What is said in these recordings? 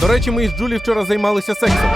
До речі, ми із Джулі вчора займалися сексом.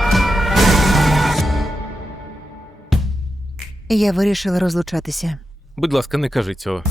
Я вирішила розлучатися. Будь ласка, не кажи цього.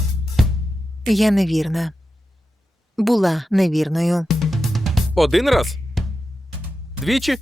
Я невірна. Була невірною. Один раз? Двічі?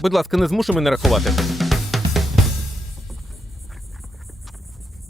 Будь ласка, не змушуй мене рахувати.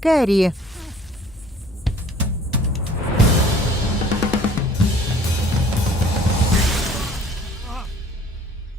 Керрі.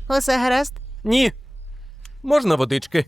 Усе гаразд? Ні. Можна водички.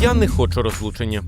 Я не хочу розлучення.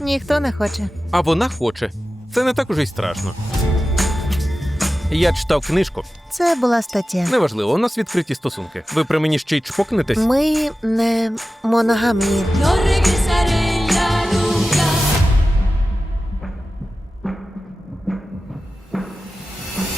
Ніхто не хоче. А вона хоче. Це не так уже й страшно. Я читав книжку. Це була стаття. Неважливо, у нас відкриті стосунки. Ви при мені ще й чпокнетесь? Ми не моногамні.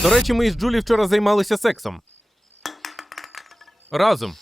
До речі, ми із Джулі вчора займалися сексом. Разом.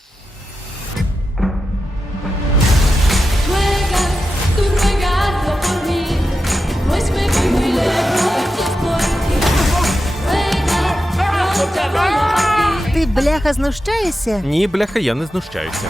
Ти бляха знущаєшся? Ні, бляха, я не знущаюся.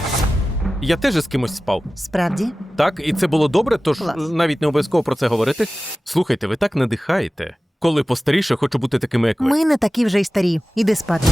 Я теж із кимось спав. Справді? Так, і це було добре, тож Клас. навіть не обов'язково про це говорити. Слухайте, ви так надихаєте. Коли постаріше, хочу бути такими, як ви. Ми не такі вже й старі. Іди спати.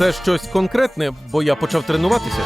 Це щось конкретне, бо я почав тренуватися.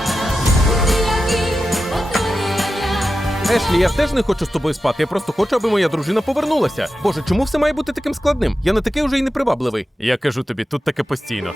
Ешлі, я теж не хочу з тобою спати. Я просто хочу, аби моя дружина повернулася. Боже, чому все має бути таким складним? Я не такий уже й непривабливий. Я кажу тобі, тут таке постійно.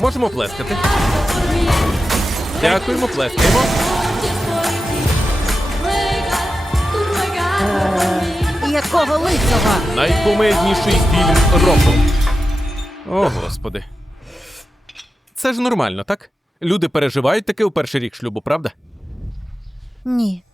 Можемо плескати. Дякуємо, плескаємо. Por. Якого лисого? Найкумедніший фільм року. О, господи. Це ж нормально, так? Люди переживають таке у перший рік шлюбу, правда? Ні.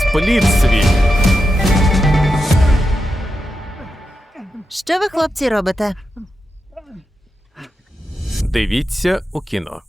Спліт свій. Що ви, хлопці, робите? Дивіться у кіно.